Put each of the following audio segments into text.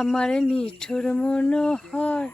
আমার নিঠুর মনোহর,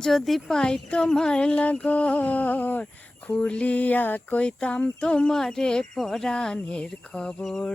যদি পাই তোমার লাগর, খুলিয়া কইতাম তোমারে পরাণের খবর।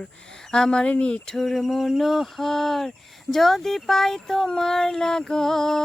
আমার নিঠুর মনোহর, যদি পাই তোমার লাগর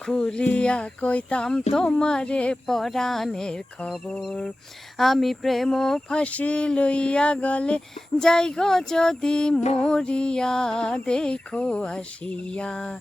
খুলিয়া কইতাম তোমারে পরাণের খবর। আমি প্রেম ফাঁসি লইয়া গলে যাই গো যদি মরিয়া, দেখো আসিয়া।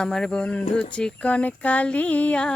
আমার বন্ধু চিকন কালিয়া,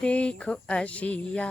দেখো আসিয়া।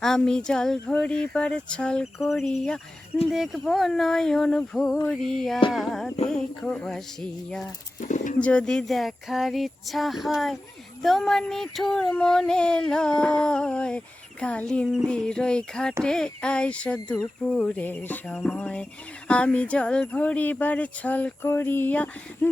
আমি জল ভরিবার ছল করিয়া দেখব নয়ন ভরিয়া, দেখো আসিয়া। যদি দেখার ইচ্ছা হয় তোমার নিঠুর মনে লয় কালিন্দির ওই ঘাটে আইস দুপুরের সময়। আমি জল ভরিবার ছল করিয়া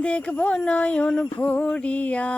দেখব নয়ন ভরিয়া,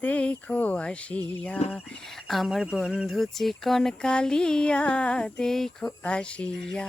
দেখো আসিয়া। আমার বন্ধু চিকন কালিয়া, দেখো আসিয়া।